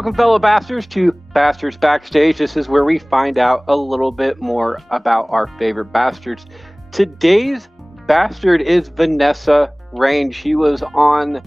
Welcome, fellow bastards, to Bastards Backstage. This is where we find out a little bit more about our favorite bastards. Today's bastard is Vanessa Rayne. She was on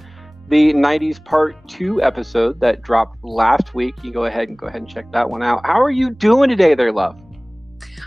the 90s Part 2 episode that dropped last week. You go ahead and go ahead and check that one out. How are you doing today, there, love?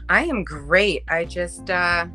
I am great. I just uh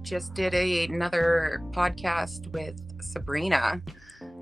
just did a, another podcast with Sabrina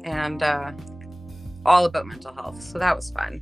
and uh all about mental health. So that was fun.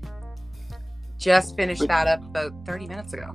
Just finished that up about 30 minutes ago.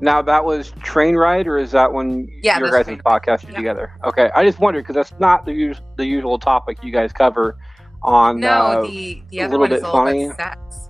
Now that was train ride, or is that when Yeah, your guys' podcast together? Okay, I just wondered because that's not the us- the usual topic you guys cover on. No, uh, the the a other little one is bit all funny. about sex.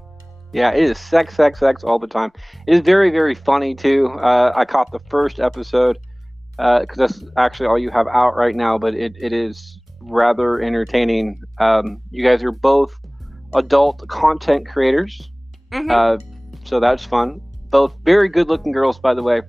yeah, it is sex, sex, sex all the time. It is very, very funny too. Uh, I caught the first episode because that's actually all you have out right now, but it, it is rather entertaining. Um, you guys are both adult content creators. Mhm. Uh, so that's fun. Both very good looking girls, by the way.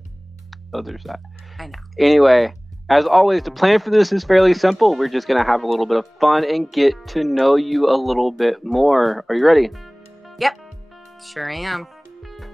So there's that. I know. Anyway, as always, the plan for this is fairly simple. We're just going to have a little bit of fun and get to know you a little bit more. Are you ready? Yep, sure am.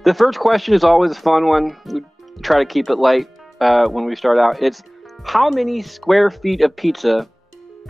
The first question is always a fun one. We try to keep it light uh, when we start out. It's how many square feet of pizza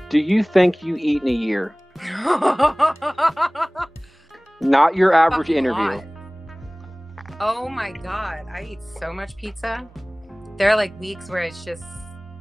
do you think you eat in a year? Not your average Fucking interview. lot. Oh my god, I eat so much pizza. There are like weeks where it's just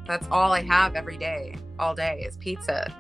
that's all I have every day, all day is pizza.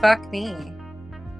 Fuck me.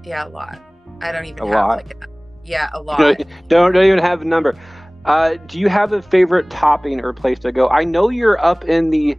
Yeah, a lot. I don't even A have lot? like a, yeah, a lot. don't, don't don't even have a number. Uh, do you have a favorite topping or place to go? I know you're up in the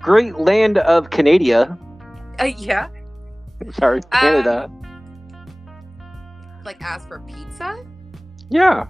great land of Canada. Uh, yeah. Sorry, Canada. Like as for pizza, yeah.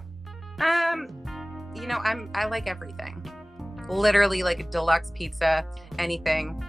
um, you know, I'm I like everything. Literally like a deluxe pizza, anything.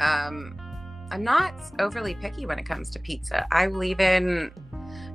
Um, I'm not overly picky when it comes to pizza. I will even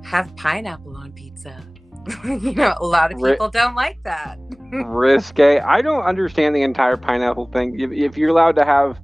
have pineapple on pizza. you know, a lot of people don't like that. risque. I don't understand the entire pineapple thing. If, if you're allowed to have,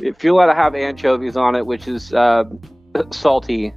if you're allowed to have anchovies on it, which is uh, salty,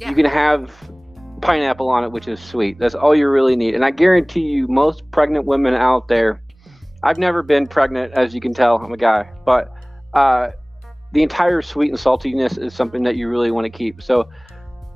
Yeah. you can have pineapple on it, which is sweet. That's all you really need. And I guarantee you, most pregnant women out there, I've never been pregnant, as you can tell, I'm a guy, but uh, the entire sweet and saltiness is something that you really want to keep. So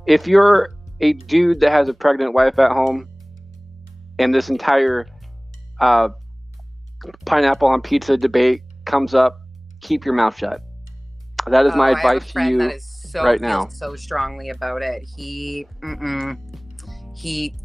if you're a dude that has a pregnant wife at home, and this entire uh, pineapple on pizza debate comes up, keep your mouth shut. That is my Oh, a advice to you. That is so right now. so strongly about it. He, he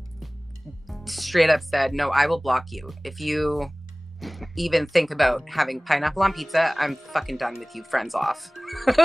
straight up said, "No, I will block you if you even think about having pineapple on pizza. I'm fucking done with you. Friends off."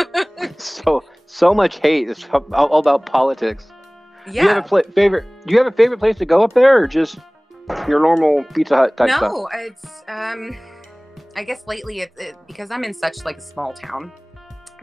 so so much hate. It's all, about politics. Do you have yeah. a pla- favorite? Do you have a favorite place to go up there, or just your normal Pizza Hut type stuff? No, it's um, I guess lately it, it because I'm in such like a small town.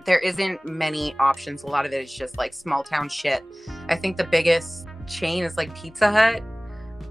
There isn't many options. A lot of it is just like small town shit. I think the biggest chain is like Pizza Hut,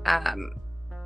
um,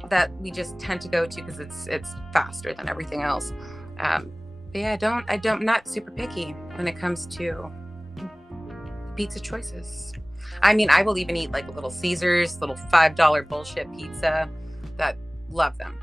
that we just tend to go to because it's it's faster than everything else. Um, but yeah, I don't I don't not super picky when it comes to pizza choices. I mean, I will even eat like a little Caesars, little five dollar bullshit pizza. That love them.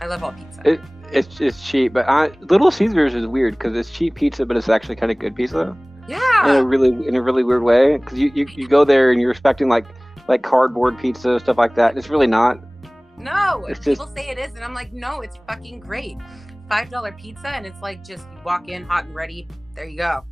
I love all pizza. It, it's it's cheap, but I, Little Caesars is weird because it's cheap pizza, but it's actually kind of good pizza Yeah. in a yeah. really in a really weird way. Because you, you you go there and you're expecting like like cardboard pizza stuff like that. It's really not. No, It's people say it is, and I'm like, no, it's fucking great. Five dollar pizza, and it's like just you walk in hot and ready. There you go.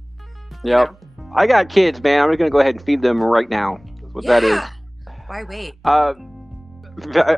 you Yep. know? I got kids, man. I'm just gonna go ahead and feed them right now. That's what that is. Why wait? Uh,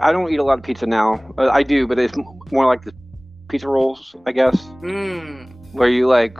I don't eat a lot of pizza now. Uh, I do, but it's more like the pizza rolls, I guess, Mm. where you like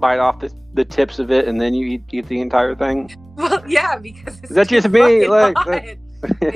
bite off the, the tips of it and then you eat, eat the entire thing. Well, yeah, because it's That's just me, like, that-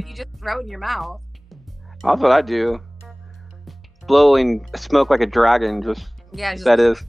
you just throw it in your mouth. That's what I do. Blowing smoke like a dragon, just Yeah, just, that is.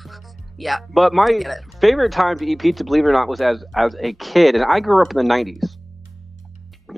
yeah. But my favorite time to eat pizza, believe it or not, was as as a kid, and I grew up in the '90s.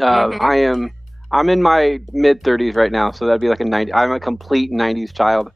Uh, Mhm. I am I'm in my mid 30s right now, so that'd be like a 90. I'm a complete 90s child,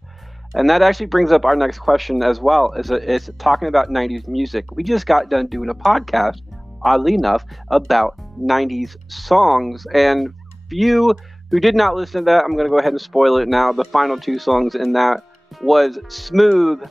and that actually brings up our next question as well. Is is talking about 90s music. We just got done doing a podcast, oddly enough, about '90s songs. And for you who did not listen to that, I'm going to go ahead and spoil it now. The final two songs in that was "Smooth"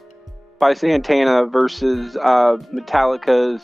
by Santana versus uh, Metallica's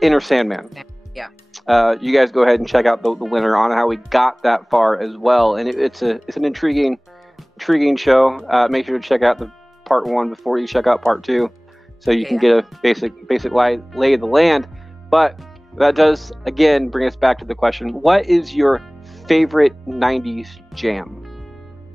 "Enter Sandman." Yeah. Uh, you guys go ahead and check out the, the winner on how we got that far as well, and it, it's a it's an intriguing intriguing show. Uh, make sure to check out the part one before you check out part two, so you can get a basic basic lay, lay of the land. But that does again bring us back to the question: What is your favorite '90s jam?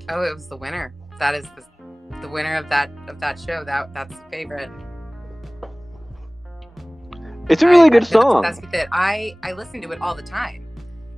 Oh, it was the winner. That is the, the winner of that of that show. That that's the favorite. It's a really I've good been song. obsessed with it. I I listen to it all the time.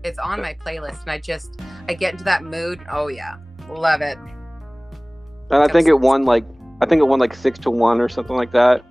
It's on my playlist, and I just I get into that mood. Oh yeah, love it. And I think it won like I think it won like six to one or something like that.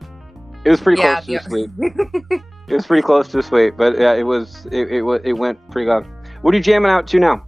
It was pretty yeah, close to yeah. a sweep. It was pretty close to a sweep, but yeah, it was it it, it went pretty good. What are you jamming out to now?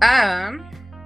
Um,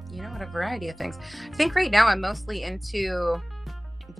you know what? A variety of things. I think right now I'm mostly into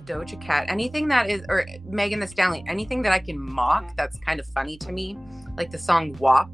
Doja Cat. Anything that is, or Megan Thee Stallion. Anything that I can mock that's kind of funny to me, like the song "WAP"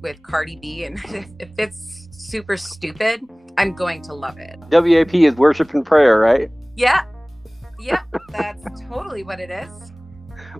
with Cardi B. And if, if it's super stupid, I'm going to love it. WAP is worship and prayer, right? Yeah, yeah, that's totally what it is.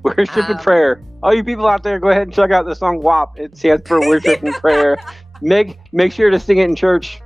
Worship and Um, prayer. All you people out there, go ahead and check out the song WAP. It stands for worship and prayer. Make make sure to sing it in church.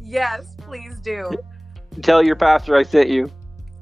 yes, please do. Tell your pastor I sent you.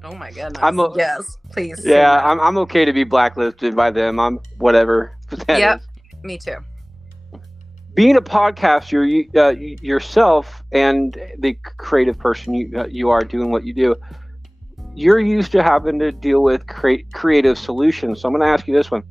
Oh my goodness. I'm a- yes, please. Yeah. I'm, I'm okay to be blacklisted by them. I'm whatever. that Yep. is. me too. being a podcaster you, uh, yourself and the creative person you, uh, you are doing what you do you're used to having to deal with create creative solutions so i'm going to ask you this one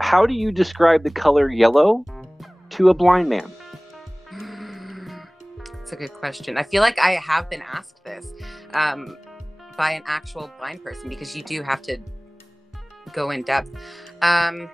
how do you describe the color yellow to a blind man A good question. I feel like I have been asked this um, by an actual blind person because you do have to go in depth. Um,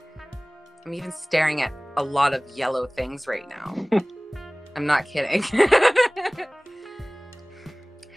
I'm even staring at a lot of yellow things right now. I'm not kidding.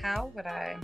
How would I?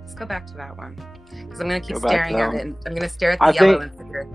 Let's go back to that one because I'm gonna keep Go staring at it. And I'm gonna stare at the I yellow and figure.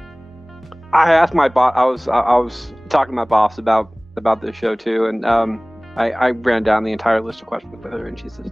i asked my boss i was I, I was talking to my boss about about this show too and um, I, I ran down the entire list of questions with her and she says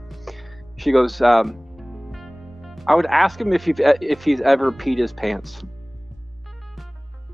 she goes um, i would ask him if, you've, if he's ever peed his pants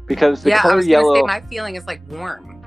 because the yeah, I color was yellow say my feeling is like warm,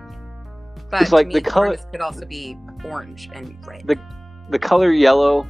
but It's like me, the color- could also be orange and red. The- the color yellow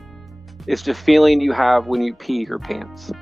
is the feeling you have when you pee your pants.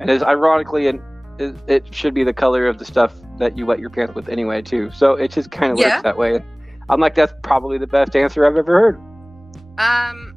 And as ironically, it, it should be the color of the stuff that you wet your pants with anyway, too. So it just kind of Yeah. works that way. I'm like, that's probably the best answer I've ever heard. Um,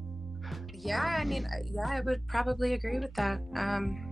yeah, I mean, uh, yeah, I would probably agree with that. Um,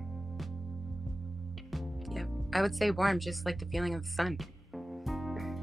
yeah, I would say warm, just like the feeling of the sun.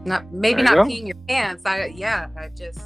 Not maybe not go. peeing your pants. I yeah, I just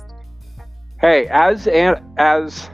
Hey, as and as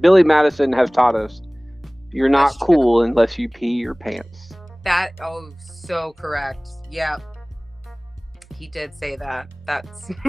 Billy Madison has taught us, you're not cool unless you pee your pants. that. Oh, so correct. Yeah, he did say that. That's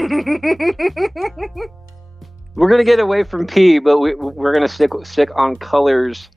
We're gonna get away from pee, but we, we're gonna stick stick on colors.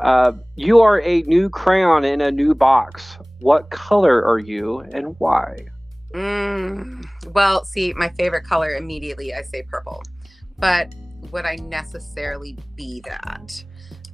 Uh, you are a new crayon in a new box. What color are you and why? Mm, well, see, my favorite color immediately I say purple, but would I necessarily be that?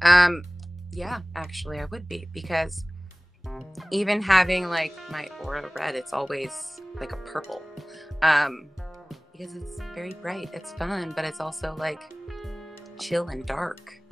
Um, yeah, actually, I would be because even having like my aura read, it's always like a purple, um, because it's very bright. It's fun, but it's also like chill and dark.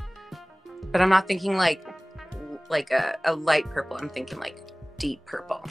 But I'm not thinking like like a, a light purple. I'm thinking like deep purple.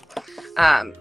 Um,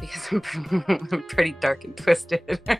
because I'm, pretty dark and twisted.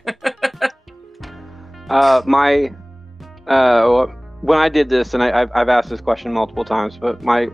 Uh, my uh, when I did this, and I, I've, I've asked this question multiple times, but my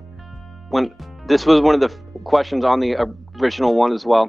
when this was one of the questions on the original one as well.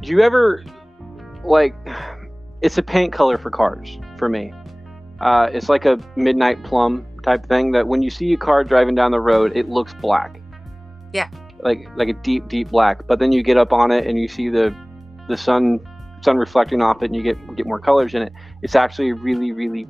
Do you ever like? It's a paint color for cars for me. Uh, it's like a midnight plum type thing that when you see a car driving down the road, it looks black. Yeah. Like like a deep deep black. But then you get up on it and you see the the sun sun reflecting off it and you get get more colors in it. It's actually really really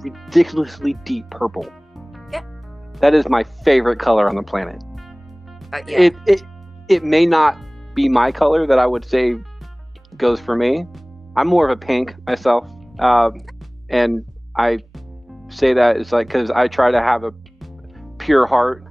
ridiculously deep purple. Yeah. That is my favorite color on the planet. But yeah. it it it may not be my color that I would say goes for me. I'm more of a pink myself, um, and I say that it's like because I try to have a pure heart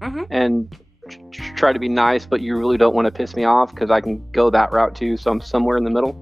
Mhm. and tr- tr- try to be nice, but you really don't want to piss me off because I can go that route too. So I'm somewhere in the middle.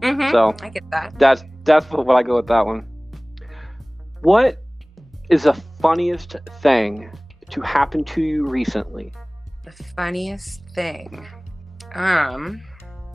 Mhm. So I get that. that's that's what I go with that one. What is the funniest thing to happen to you recently? The funniest thing. Um,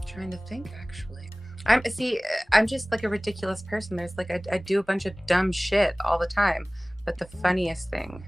trying to think actually. I'm see. I'm just like a ridiculous person. There's like I, I do a bunch of dumb shit all the time. But the funniest thing,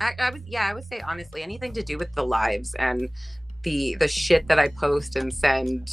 I, I was yeah, I would say honestly, anything to do with the lives and the the shit that I post and send,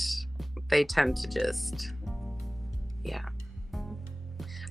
they tend to just, yeah.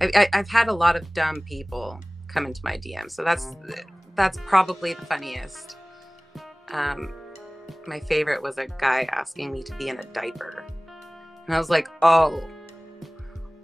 I, I, I've had a lot of dumb people come into my DM, so that's that's probably the funniest. Um, my favorite was a guy asking me to be in a diaper. And I was like, oh,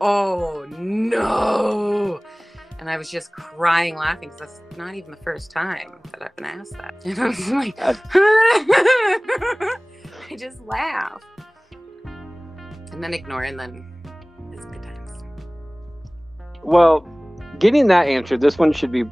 oh no. And I was just crying laughing because that's not even the first time that I've been asked that. And I was like, Uh, I just laugh. And then ignore, and then it's good times. Well, getting that answer, this one should be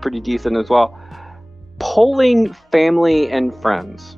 pretty decent as well. Polling family and friends,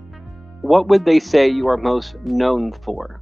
what would they say you are most known for?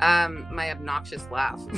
Um, my obnoxious laugh.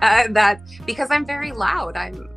uh, that because I'm very loud. I'm,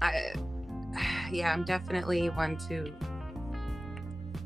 I, yeah, I'm definitely one to.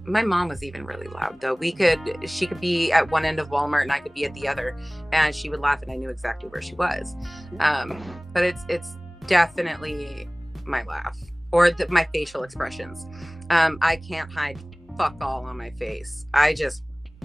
My mom was even really loud though. We could, she could be at one end of Walmart and I could be at the other, and she would laugh and I knew exactly where she was. Um, but it's it's definitely my laugh or the, my facial expressions. Um, I can't hide fuck all on my face. I just,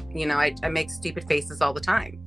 you know, I, I make stupid faces all the time.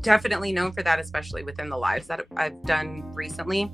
Definitely known for that, especially within the lives that I've done recently.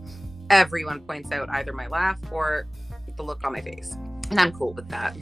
Everyone points out either my laugh or the look on my face. And I'm cool with that.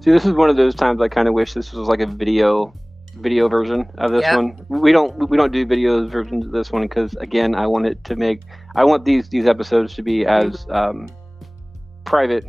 See, this is one of those times I kind of wish this was like a video video version of this Yep. one. We don't we don't do videos versions of this one because again, I want it to make I want these these episodes to be as um, private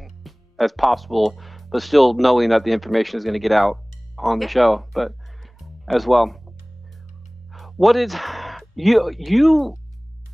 as possible, but still knowing that the information is going to get out on the Yeah. show, but as well. What is you you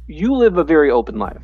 you live a very open life.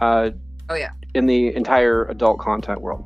Uh, Oh, yeah. In the entire adult content world.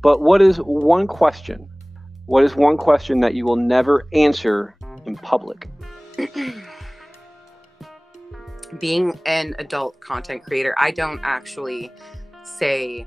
But what is one question? What is one question that you will never answer in public? Being an adult content creator, I don't actually say,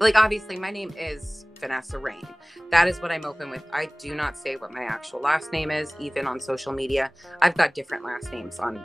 like, obviously, my name is Vanessa Rayne. That is what I'm open with. I do not say what my actual last name is, even on social media. I've got different last names on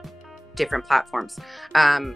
different platforms. Um,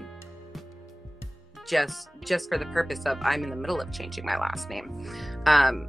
just just for the purpose of I'm in the middle of changing my last name. Um,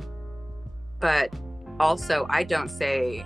but also I don't say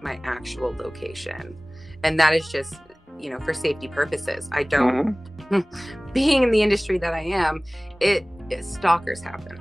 my actual location. And that is just, you know, for safety purposes. I don't Mhm. being in the industry that I am, it, it stalkers happen.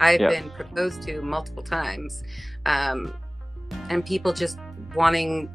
I've Yeah. been proposed to multiple times, um, and people just wanting.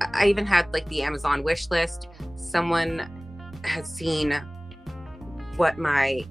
I I even had like the Amazon wish list. Someone had seen what my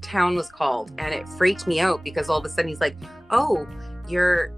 town was called, and it freaked me out because all of a sudden he's like, "Oh, you're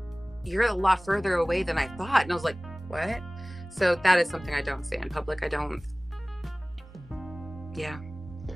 you're a lot further away than I thought," and I was like, "What?" So that is something I don't say in public. I don't. Yeah,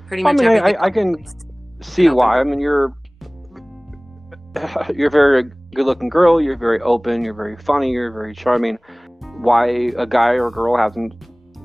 pretty much. mean, I- everything I- I can- See Open. why? I mean, you're you're a very good-looking girl. You're very open. You're very funny. You're very charming. Why a guy or girl hasn't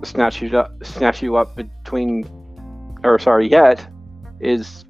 snatched you up, snatched you up between, or sorry, yet, is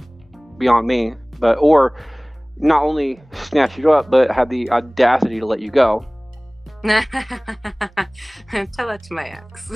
beyond me. But or not only snatch you up, but have the audacity to let you go. Tell that to my ex.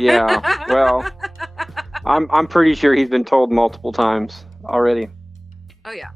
Yeah, well. I'm I'm pretty sure he's been told multiple times already. oh yeah.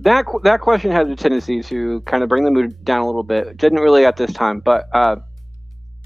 That that question has a tendency to kind of bring the mood down a little bit. Didn't really at this time, but uh,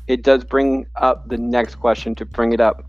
it does bring up the next question to bring it up.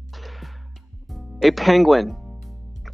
A penguin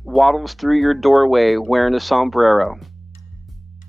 waddles through your doorway wearing a sombrero.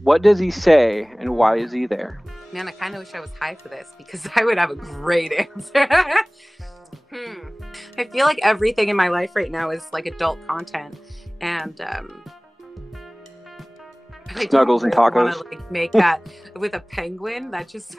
What does he say, and why is he there? Man, I kind of wish I was high for this because I would have a great answer. hmm. I feel like everything in my life right now is like adult content, and um, I Snuggles and wanna, tacos. like, make that with a penguin. That just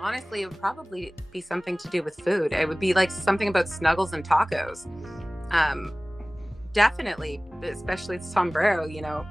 honestly, it would probably be something to do with food. It would be like something about snuggles and tacos. Um, definitely, especially the sombrero. You know,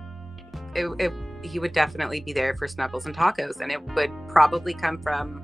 it, it, he would definitely be there for snuggles and tacos, and it would probably come from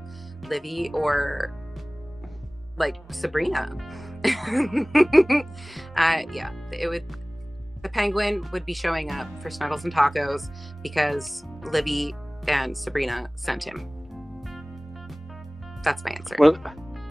Livy or like Sabrina. uh, yeah, it would. The penguin would be showing up for snuggles and tacos because Livy and Sabrina sent him. That's my answer. One,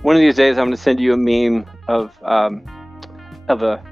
one of these days, I'm going to send you a meme of um, of a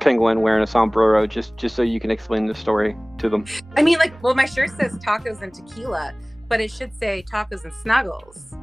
penguin wearing a sombrero, just just so you can explain the story to them. I mean, like, well, my shirt says tacos and tequila, but it should say tacos and snuggles.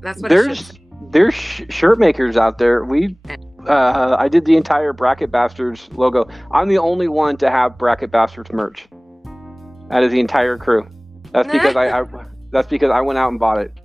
That's what it There's there's sh- shirt makers out there. We uh, I did the entire Bracket Bastards logo. I'm the only one to have Bracket Bastards merch. Out of the entire crew. That's because I, I that's because I went out and bought it.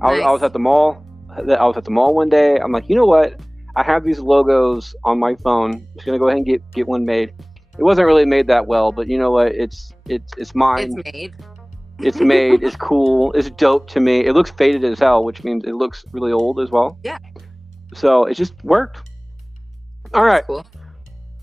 I was, I was at the mall. I was at the mall one day. I'm like, you know what? I have these logos on my phone. just gonna go ahead and get get one made. It wasn't really made that well, but you know what? It's it's it's mine. It's made. It's made. It's cool. It's dope to me. It looks faded as hell, which means it looks really old as well. Yeah. So it just worked. All right. Cool.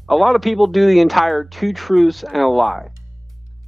A lot of people do the entire two truths and a lie.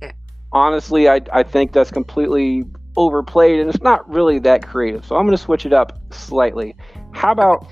Yeah. Honestly, I, I think that's completely overplayed and it's not really that creative. So I'm going to switch it up slightly. How about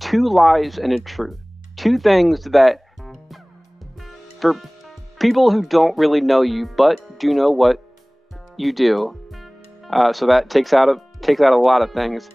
two lies and a truth? Two things that, for people who don't really know you but do know what you do, uh, so that takes out a takes out a lot of things.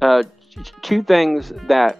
Uh, two things that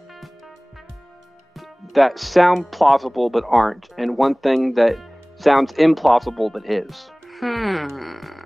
that sound plausible but aren't, and one thing that sounds implausible but is. Hmm.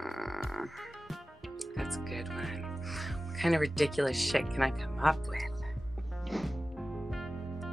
Kind of ridiculous shit can I come up with?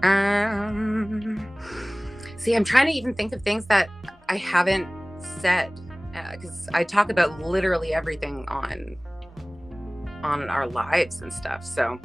Um. See, I'm trying to even think of things that I haven't said because I talk about literally everything on on our lives and stuff. So,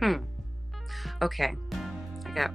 hmm. Okay, I got.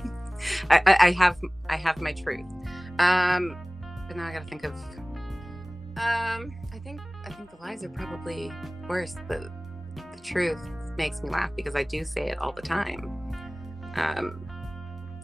I, I, I have I have my truth. Um, but now I gotta think of. Um, think I think the lies are probably worse. The the truth makes me laugh because I do say it all the time. Um,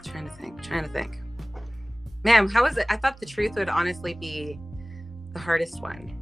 trying to think, trying to think. Man, how is it? I thought the truth would honestly be the hardest one.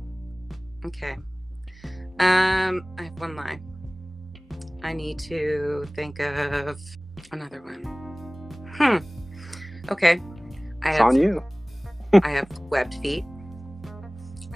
Okay. Um, I have one lie. I need to think of another one. Hmm. Okay. I It's have on you. I have webbed feet.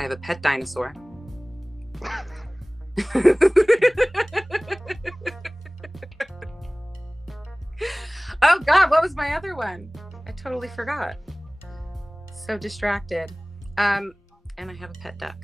I have a pet dinosaur. oh God, what was my other one? I totally forgot. So distracted. Um, and I have a pet duck.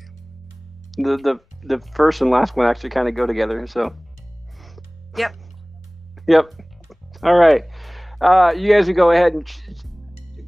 The the the first and last one actually kind of go together. So. Yep. Yep. All right. Uh, you guys can go ahead and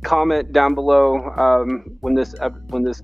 comment down below um, when this ep- when this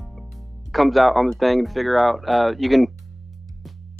comes out on the thing and figure out. Uh, you can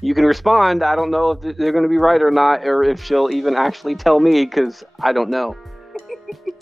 you can respond. I don't know if they're going to be right or not, or if she'll even actually tell me because I don't know.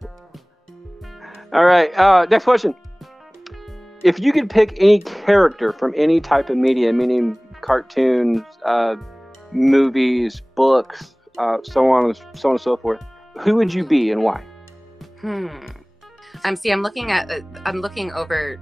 All right. Uh, next question. If you could pick any character from any type of media, meaning cartoons, uh, movies, books, uh, so on, and so on and so forth, who would you be and why? Hmm. Um. See, I'm looking at. Uh, I'm looking over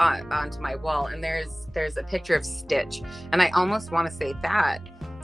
on, onto my wall, and there's there's a picture of Stitch, and I almost want to say that.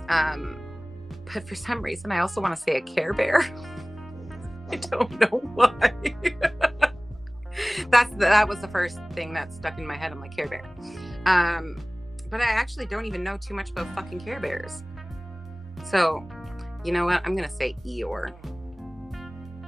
Um, but for some reason, I also want to say a Care Bear. I don't know why. That's that was the first thing that stuck in my head. I'm like Care Bear. Um, but I actually don't even know too much about fucking Care Bears. So, you know what? I'm gonna say Eeyore.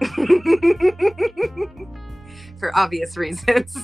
For obvious reasons.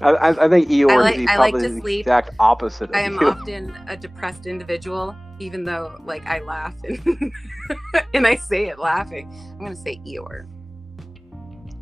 I, I, think Eeyore I like- be I like probably to the sleep. exact opposite of I am you. often a depressed individual, even though like I laugh and, and I say it laughing. I'm gonna say Eeyore.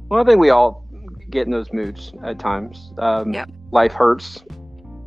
Well, I think we all get in those moods at times. Um, Yep. Life hurts.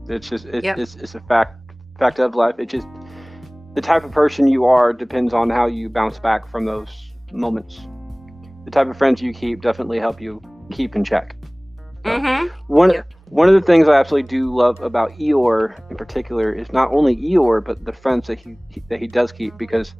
It's just it's, Yep. it's, it's a fact fact of life. It just the type of person you are depends on how you bounce back from those moments. The type of friends you keep definitely help you keep in check. Mm-hmm. One Yep. one of the things I absolutely do love about Eeyore in particular is not only Eeyore but the friends that he that he does keep because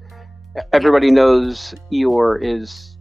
everybody knows Eeyore is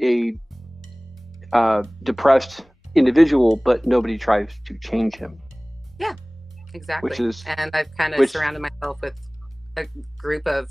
a uh, depressed individual, but nobody tries to change him, Yeah, Exactly. which is and I've kind of which- surrounded myself with a group of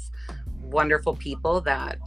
wonderful people that,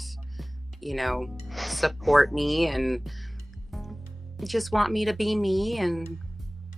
you know, support me and just want me to be me and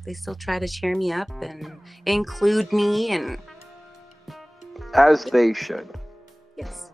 they still try to cheer me up and include me and as they should. yes.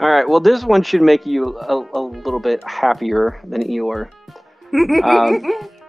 All right. Well, this one should make you a, a little bit happier than Eeyore. Um,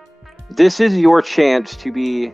This is your chance to be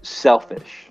selfish.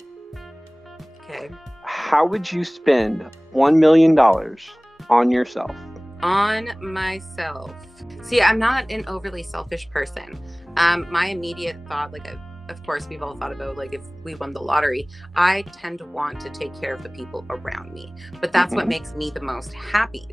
okay. How would you spend one million dollars on yourself? On myself. See, I'm not an overly selfish person. Um, my immediate thought, like, of course, we've all thought about like if we won the lottery. I tend to want to take care of the people around me, but that's what Mhm. makes me the most happy.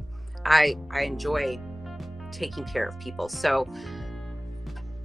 I I enjoy taking care of people. So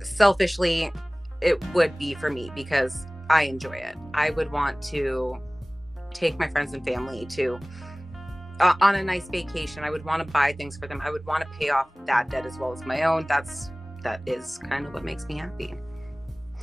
selfishly, it would be for me because I enjoy it. I would want to take my friends and family to uh, on a nice vacation. I would want to buy things for them. I would want to pay off that debt as well as my own. That's that is kind of what makes me happy.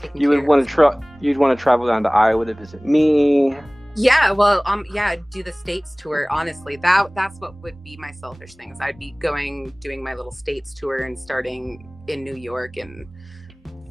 Taking You would want to tra- You'd want to travel down to Iowa to visit me. Yeah, well, um, yeah, do the states tour. Honestly, that that's what would be my selfish things. I'd be going, doing my little states tour, and starting in New York, and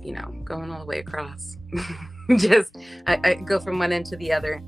you know, going all the way across. Just I, I go from one end to the other.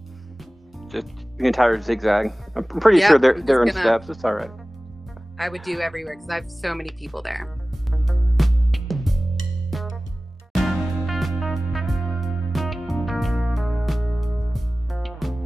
The entire zigzag. I'm pretty Yeah, sure they're they're in gonna- steps. It's all right. I would do everywhere because I have so many people there.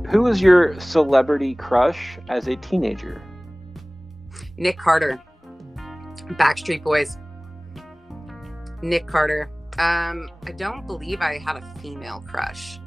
Who was your celebrity crush as a teenager? Nick Carter, Backstreet Boys. Nick Carter. Um, I don't believe I had a female crush.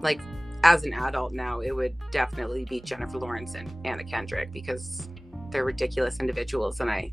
Like as an adult now, it would definitely be Jennifer Lawrence and Anna Kendrick because they're ridiculous individuals, and I,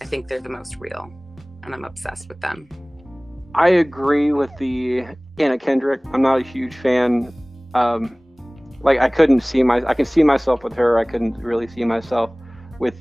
I think they're the most real, and I'm obsessed with them. I agree with the Anna Kendrick. I'm not a huge fan. Um, like I couldn't see my, I can see myself with her. I couldn't really see myself with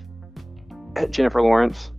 Jennifer Lawrence.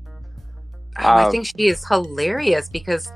Oh, I Uh, think she is hilarious because,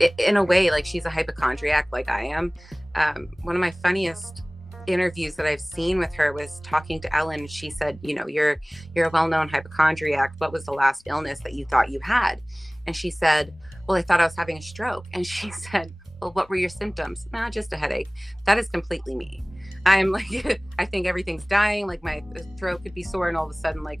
in a way, like she's a hypochondriac, like I am. Um, one of my funniest interviews that I've seen with her was talking to Ellen. She said, "You know, you're you're a well-known hypochondriac. What was the last illness that you thought you had?" And she said, "Well, I thought I was having a stroke." And she said, "Well, what were your symptoms?" Nah, just a headache. That is completely me. I'm like, I think everything's dying. Like my throat could be sore, and all of a sudden, like,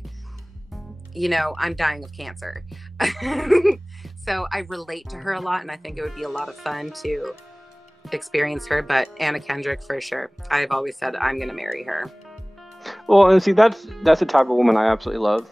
you know, I'm dying of cancer. so I relate to her a lot, and I think it would be a lot of fun to experience her. But Anna Kendrick, for sure. I've always said I'm going to marry her. Well, and see, that's that's the type of woman I absolutely love.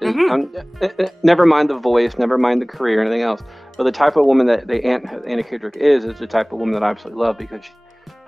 Is- Mhm. I'm- eh, eh, never mind the voice, never mind the career, or anything else. But the type of woman that the Aunt Anna Kendrick is is the type of woman that I absolutely love because she's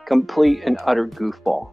complete and utter goofball.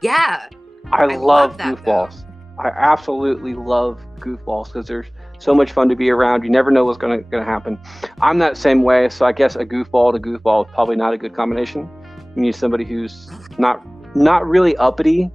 Yeah. I, I love, love that, goofballs. I absolutely love goofballs because they're so much fun to be around. You never know what's gonna gonna happen. I'm that same way, so I guess a goofball to goofball is probably not a good combination. You need somebody who's not not really uppity,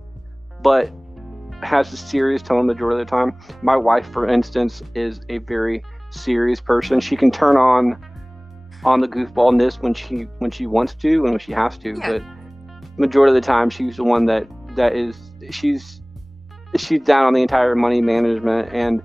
but has a serious tone the majority of the time. My wife, for instance, is a very serious person. She can turn on on the goofballness when she when she wants to and when she has to, Yeah. but majority of the time she's the one that that is she's she's down on the entire money management and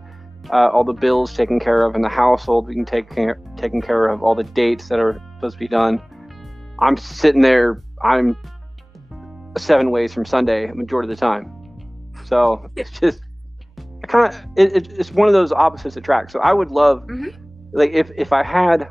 uh, all the bills taken care of and the household being taken care, taken care of all the dates that are supposed to be done i'm sitting there i'm seven ways from sunday majority of the time so it's just i kind of it, it, it's one of those opposites attract so i would love Mhm. like if if i had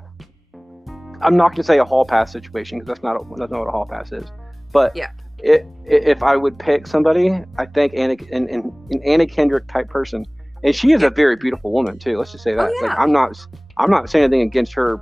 i'm not going to say a hall pass situation because that's not a, that's not what a hall pass is but Yeah. it, if I would pick somebody, I think Anna, an, an, an Anna Kendrick type person, and she is a very beautiful woman too. Let's just say that. Oh, yeah. Like I'm not, I'm not saying anything against her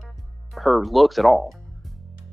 her looks at all.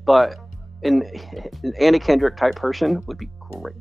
But an, an Anna Kendrick type person would be great.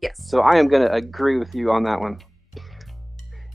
Yes. So I am going to agree with you on that one.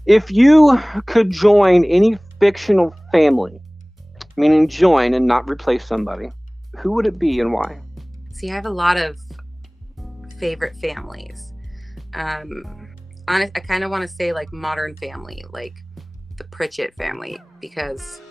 If you could join any fictional family, meaning join and not replace somebody, who would it be and why? See, I have a lot of favorite families. Um, honest, I kind of want to say like Modern Family, like the Pritchett family, because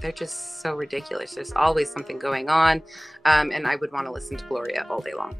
they're just so ridiculous. There's always something going on, um, and I would want to listen to Gloria all day long.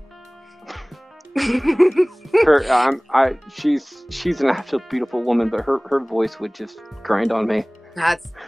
her, um, I, she's she's an absolute beautiful woman, but her her voice would just grind on me. That's.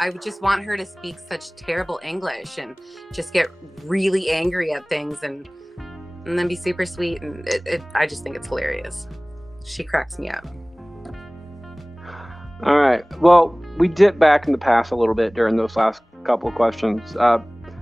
I would just want her to speak such terrible English and just get really angry at things and and then be super sweet and it, it, I just think it's hilarious. She cracks me up. All right. Well, we dipped back in the past a little bit during those last couple of questions, uh,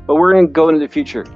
but we're going to go into the future.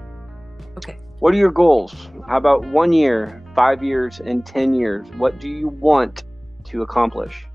Okay. What are your goals? How about one year, five years, and 10 years? What do you want to accomplish?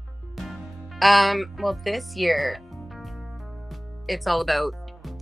Um, well, this year, it's all about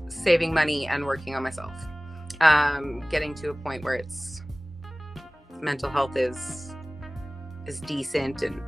saving money and working on myself. Um, getting to a point where it's mental health is is decent and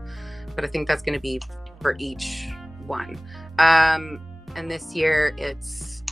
but I think that's going to be for each one. Um, and this year, it's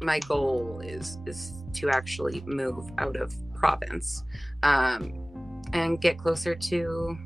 my goal is is to actually move out of province um, and get closer to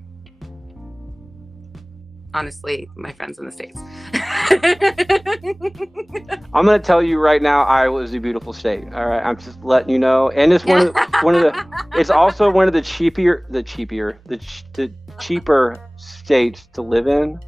honestly my friends in the states. I'm going to tell you right now iowa is a beautiful state all right? I'm just letting you know. And it's one of the, one of the it's also one of the cheaper the cheaper the, ch- the cheaper states to live in.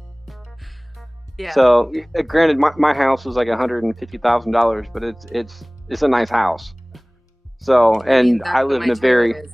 Yeah. So uh, granted my, my house was like $150000 but it's it's it's a nice house. So and I, mean, I live in a very is,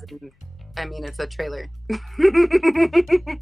I mean it's a trailer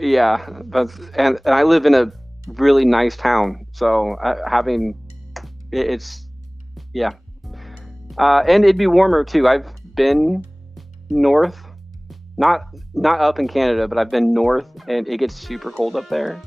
Yeah, but and, and I live in a really nice town, so uh, having it, it's yeah, uh, and it'd be warmer too. I've been north, not not up in Canada, but I've been north, and it gets super cold up there.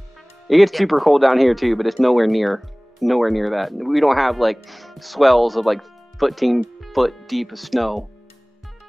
It gets Yeah. super cold down here too, but it's nowhere near nowhere near that. We don't have like swells of like 15 foot deep of snow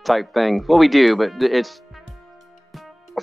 type thing. Well, we do, but it's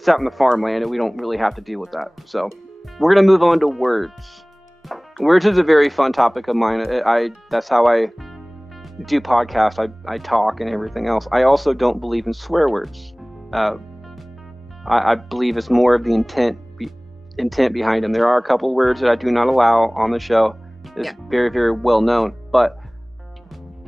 it's out in the farmland and we don't really have to deal with that. So we're gonna move on to words. Words is a very fun topic of mine. I, I that's how I do podcasts. I, I talk and everything else. I also don't believe in swear words. Uh, I, I believe it's more of the intent be, intent behind them. There are a couple words that I do not allow on the show. It's Yeah. very very well known. But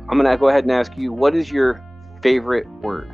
I'm gonna go ahead and ask you, what is your favorite word?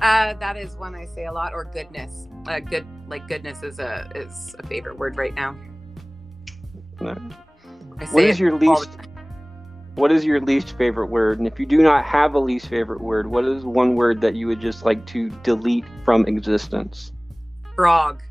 Uh, that is one I say a lot, or goodness. Uh, good, like goodness is a is a favorite word right now. No. I say What is your least what is your least favorite word? And if you do not have a least favorite word, what is one word that you would just like to delete from existence? frog?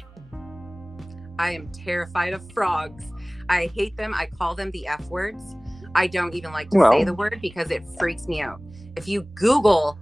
I am terrified of frogs. I hate them. I call them the F words. I don't even like to say the word because it freaks me out. If you Google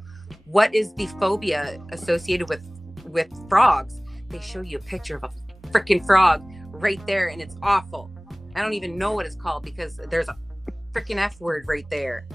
what is the phobia associated with with frogs, they show you a picture of a freaking frog right there, and it's awful. I don't even know what it's called because there's a freaking F word right there.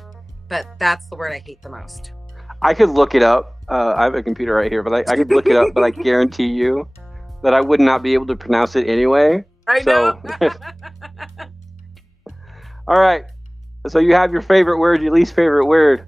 But that's the word I hate the most. I could look it up. Uh, I have a computer right here, but I, I could look it up, but I guarantee you that I would not be able to pronounce it anyway. I So- know. All right. So you have your favorite word, your least favorite word.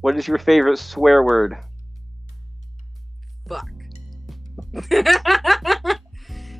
What is your favorite swear word? fuck.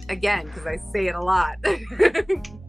Again, because I say it a lot.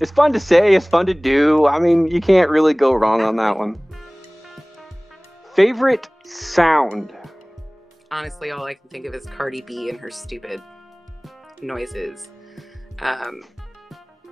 It's fun to say, it's fun to do. I mean, you can't really go wrong on that one. Favorite sound? Honestly, all I can think of is Cardi B and her stupid noises. Um,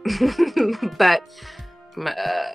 but my, uh,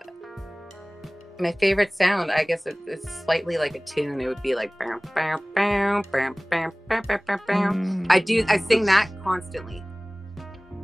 my favorite sound, I guess it, it's slightly like a tune. It would be like. "Bow, bow, bow, bow, bow, bow, bow, bow, bow." I do. I sing that constantly.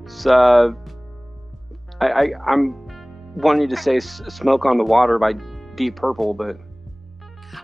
It's, uh, I, I, I'm wanting to say Smoke on the Water by Deep Purple, but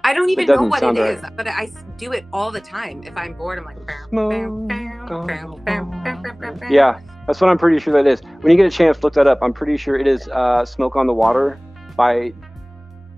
I don't even know what it sound is, but I s- do it all the time. If I'm bored, I'm like. "Bow, bow, Smoke bow, on the wall. Yeah, that's what I'm pretty sure that is. When you get a chance, look that up. I'm pretty sure it is uh, "Smoke on the Water" by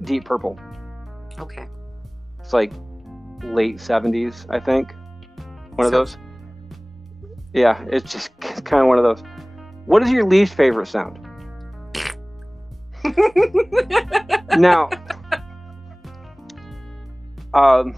Deep Purple. Okay. It's like late 70s, I think. One of those. Yeah, it's just kind of one of those. What is your least favorite sound? now, um,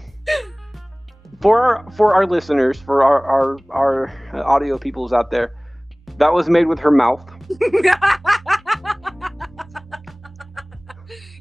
for our for our listeners, for our our, our audio peoples out there, that was made with her mouth.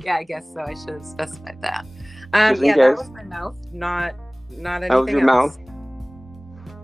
yeah, I guess so. I should have specified that. Um, yeah, that was my mouth, not not anything That was your else.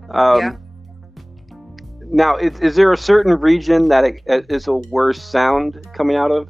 Um, Yeah. Now, is, is there a certain region that it, it is a worse sound coming out of?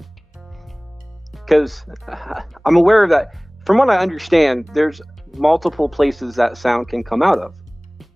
Because I'm aware of that. From what I understand, there's multiple places that sound can come out of.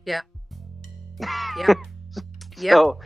Yeah. Yeah. So,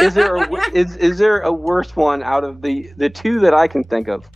is there a, is is there a worse one out of the the two that I can think of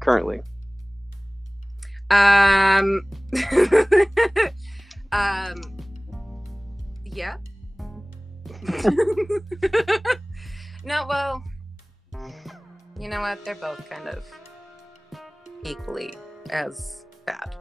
currently? Um. um. Yeah. no, well, you know what? They're both kind of equally as bad,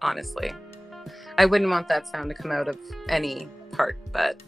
honestly. I wouldn't want that sound to come out of any part, but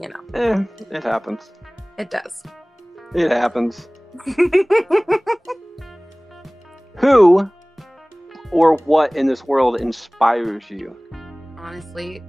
you know, Eh, it happens. it does. It happens. Who or what in this world inspires you? honestly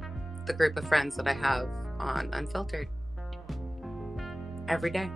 the group of friends that I have on Unfiltrd every day.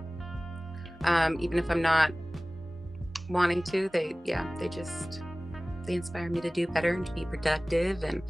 Um, even if I'm not wanting to, they yeah, they just they inspire me to do better and to be productive and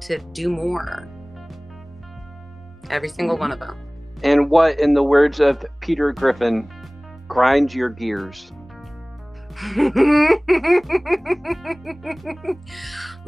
to do more. Every single one of them. And what, in the words of Peter Griffin, grind your gears?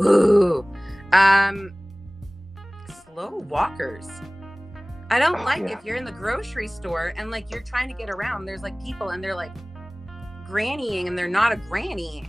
Ooh. Um slow walkers. I don't Oh, like yeah. if you're in the grocery store and like you're trying to get around, there's like people and they're like grannying and they're not a granny.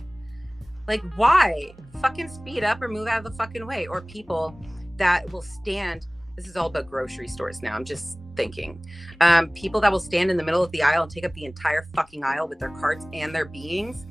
Like why? Fucking speed up or move out of the fucking way. Or people that will stand. This is all about grocery stores now. I'm just thinking. Um, people that will stand in the middle of the aisle and take up the entire fucking aisle with their carts and their beings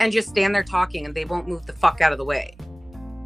and just stand there talking and they won't move the fuck out of the way.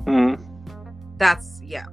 Hmm. That's yeah,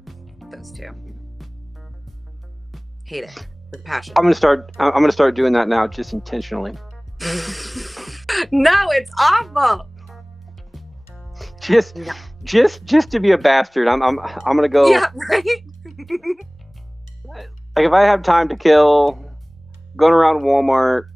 those two. Hate it with passion. I'm gonna start. I'm I'm gonna start doing that now, just intentionally. no, it's awful. Just, No. just, just to be a bastard. I'm, I'm, I'm gonna go. Yeah, right. Like if I have time to kill, going around Walmart,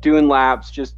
doing laps, just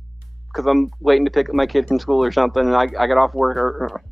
because I'm waiting to pick up my kid from school or something, and I, I get off work or, or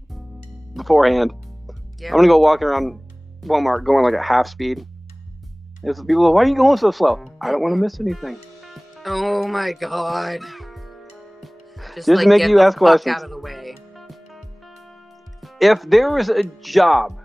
beforehand. yeah. I'm gonna go walking around Walmart going like at half speed. It's people, are, why are you going so slow? I don't want to miss anything. Oh my god. Just make get you the ask questions. out of the way. If there was a job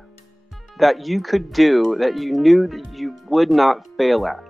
that you could do that you knew that you would not fail at,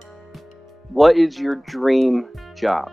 what is your dream job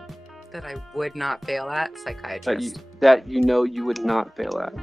That I would not fail at that psychiatrist. you that you know you would not fail at?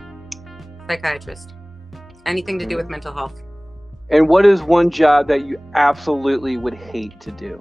Psychiatrist. Anything to do with mental health. And what is one job that you absolutely would hate to do?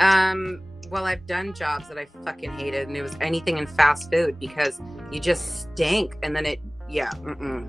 Um, well, I've done jobs that I fucking hated, and it was anything in fast food because you just stink. And then it, yeah, mm-mm.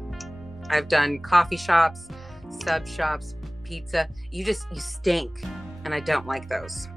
I've done coffee shops, sub shops, pizza. You just, you stink. And I don't like those.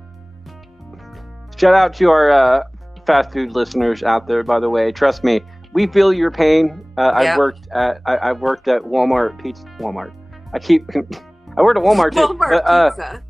Shout out to our uh, fast food listeners out there. By the way, trust me, we feel your pain. Uh, Yeah. I've worked at I, I've worked at Walmart Pizza Walmart. I keep I worked at Walmart too. Walmart but, uh, pizza.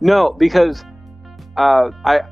no, because uh, I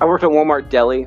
I worked at Walmart Deli,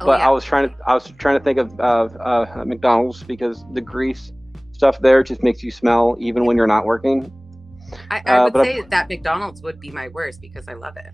Oh, but yeah. I was trying to I was trying to think of of uh, McDonald's because the grease stuff there just makes you smell even when you're not working. I, I uh, would say that McDonald's would be my worst because I love it.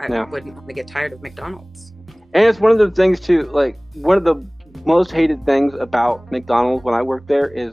I Yeah. wouldn't want to get tired of McDonald's. And it's one of the things too, like one of the most hated things about McDonald's when I worked there is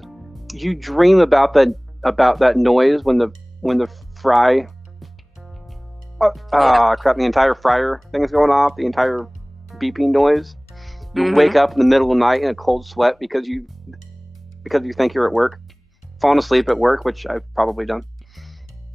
you dream about that about that noise when the when the fry uh, ah, crap the entire fryer thing is going off, the entire beeping noise. You Mhm. wake up in the middle of the night in a cold sweat because you because you think you're at work, falling asleep at work, which I've probably done.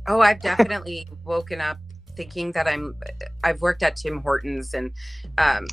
Oh, I've definitely woken up thinking that I'm. I've worked at Tim Hortons, and um,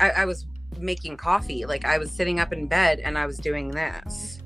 I, I was making coffee. Like I was sitting up in bed and I was doing this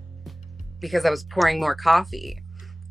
because I was pouring more coffee.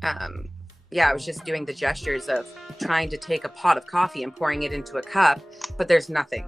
Um, yeah, I was just doing the gestures of trying to take a pot of coffee and pouring it into a cup, but there's nothing.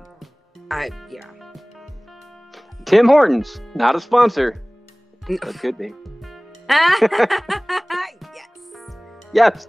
I yeah. Tim Hortons, not a sponsor, but could be. yes. Yes.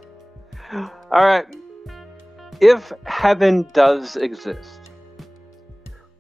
All right. If heaven does exist,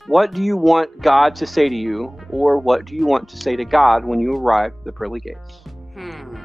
what do you want God to say to you, or what do you want to say to God when you arrive at the pearly gates? Hmm.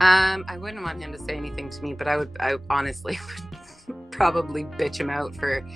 Um, I wouldn't want him to say anything to me, but I would. I honestly would probably bitch him out for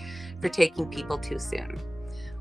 for taking people too soon.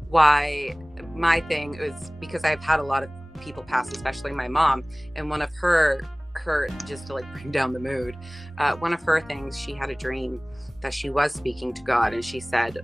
Why? My thing is because I've had a lot of people pass, especially my mom, and one of her her just to like bring down the mood. Uh, one of her things, she had a dream that she was speaking to God, and she said,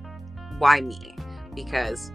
"Why me?" Because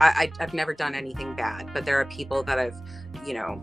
I, I I've never done anything bad, but there are people that I've, you know,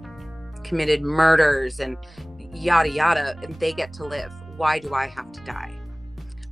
committed murders and yada yada, and they get to live. Why do I have to die?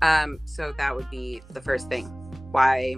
Um, so that would be the first thing. Why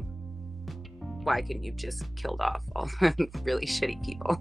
why couldn't you just killed off all the really shitty people?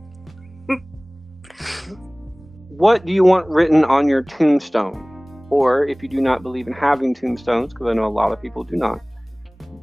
what do you want written on your tombstone? Or if you do not believe in having tombstones, because I know a lot of people do not,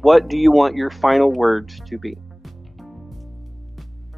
what do you want your final words to be?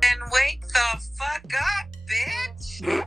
Then wake the fuck up, bitch.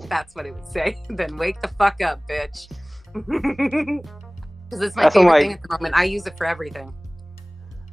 That's what it would say. then wake the fuck up, bitch. Because it's my That's favorite my- thing at the moment. I use it for everything.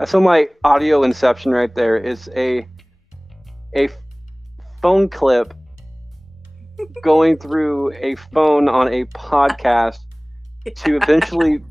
So my audio inception right there is a a phone clip going through a phone on a podcast to eventually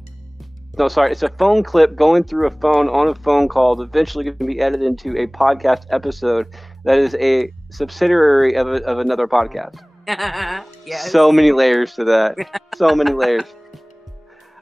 no sorry it's a phone clip going through a phone on a phone call eventually going to be edited into a podcast episode that is a subsidiary of, a, of another podcast. Yes. so many layers to that. So many layers.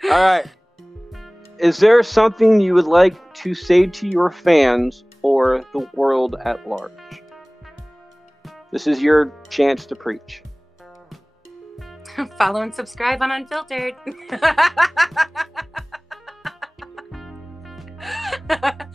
All right is there something you would like to say to your fans or the world at large this is your chance to preach Follow and subscribe on Unfiltrd.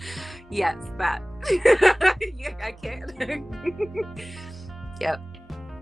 yes, that. yeah, I can't. yep,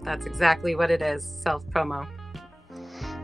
that's exactly what it is. Self promo.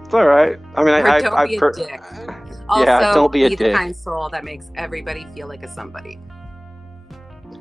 It's all right i mean Or i don't i, be I a per- dick. yeah Also, don't be a the dick kind soul that makes everybody feel like a somebody.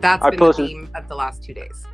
That's I been posted- the theme of the last two days.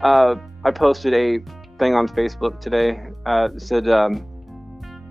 uh, I posted a thing on Facebook today. Uh, said, um,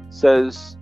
says,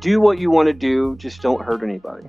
do what you want to do, just don't hurt anybody.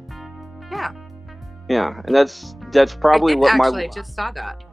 Yeah, Yeah, and that's that's probably what actually. my I just saw that.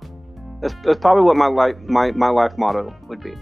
that's, that's probably what my life my my life motto would be.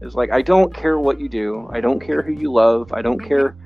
Is like I don't care what you do. I don't care who you love. I don't care.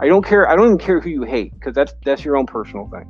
I don't care. I don't even care who you hate because that's that's your own personal thing.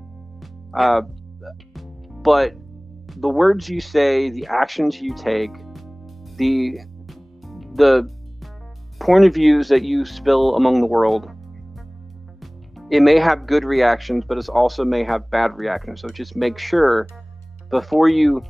Uh, but the words you say, the actions you take, the the point of views that you spill among the world, it may have good reactions, but it also may have bad reactions. So just make sure before you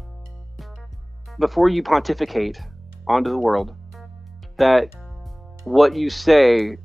before you pontificate onto the world that what you say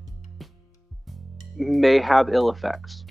may have ill effects.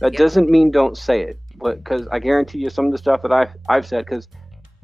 That Yep. doesn't mean don't say it, but because I guarantee you some of the stuff that I've I've said because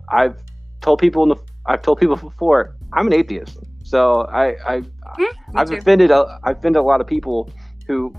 I've told people in the I've told people before I'm an atheist, so I I hmm, me I've offended a, I've offended a lot of people who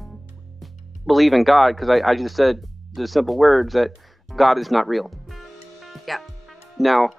believe in God because I, I just said the simple words that God is not real. Yeah. Now,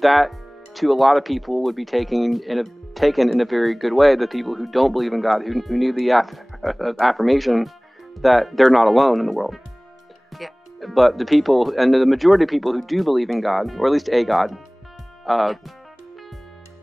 that to a lot of people would be taken in a taken in a very good way. The people who don't believe in God, who, who need the aff- uh, affirmation that they're not alone in the world. Yeah. But the people, and the majority of people who do believe in God, or at least a God, uh,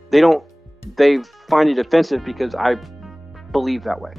they don't. They find it offensive because I believe that way.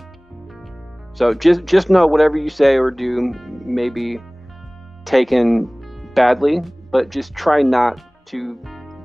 So just just know whatever you say or do may be taken badly, but just try not to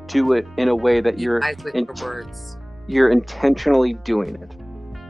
do it in a way that you're with in- words. you're intentionally doing it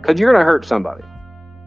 because you're gonna hurt somebody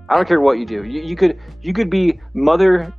i don't care what you do you, you could you could be mother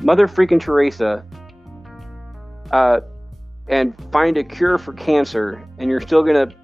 mother freaking teresa uh and find a cure for cancer, and you're still going to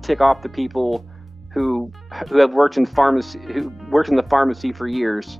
tick off the people who who have worked in pharmacy who worked in the pharmacy for years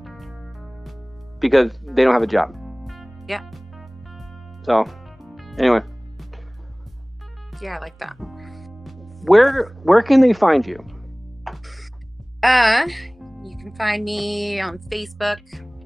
because they don't have a job. Yeah. So, anyway, Yeah, I like that. where where can they find you? Uh, you can find me on Facebook,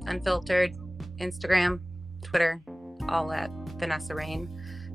Unfiltrd, Instagram, Twitter, all at Vanessa Rayne.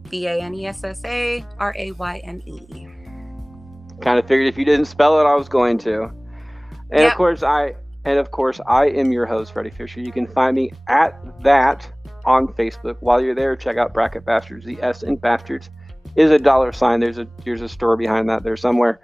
V A N E S S A R A Y N E. Kind of figured if you didn't spell it, I was going to. And of course, I and of course I am your host, Freddie Fisher. You can find me at that on Facebook. While you're there, check out Bracket Bastards. The S in Bastards is a dollar sign. There's a there's a store behind that there somewhere.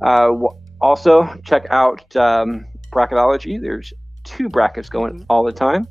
Uh, also, check out um, Bracketology. There's two brackets going Mhm. all the time.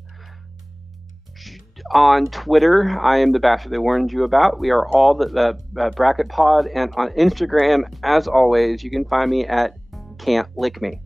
On Twitter, I am the bachelor they warned you about. We are all the, the uh, Bracket Pod, and on Instagram, as always, you can find me at Can't Lick Me.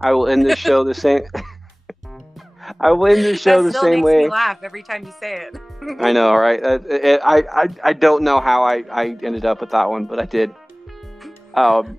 I will end this show the same. I will end this show the same makes way. me laugh every time you say it. I know, right? Uh, I, I I don't know how I, I ended up with that one, but I did. Um,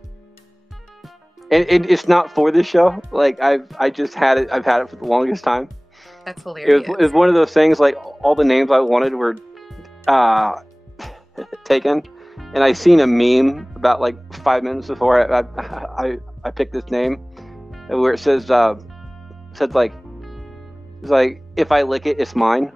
and, it's not for this show. Like I've I just had it. I've had it for the longest time. That's It was, hilarious. it was one of those things. Like all the names I wanted were uh, taken, and I seen a meme about like five minutes before I I, I, I picked this name, where it says uh, said like it's like if I lick it, it's mine.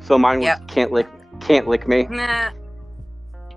So mine was Yep. can't lick can't lick me. Nah,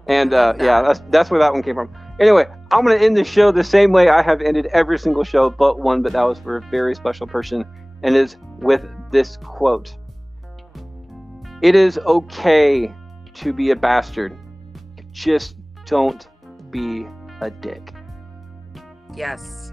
And uh, that. yeah, that's that's where that one came from. Anyway, I'm gonna end the show the same way I have ended every single show but one, but that was for a very special person, and is with this quote: "It is okay to be a bastard, just don't be a dick." yes.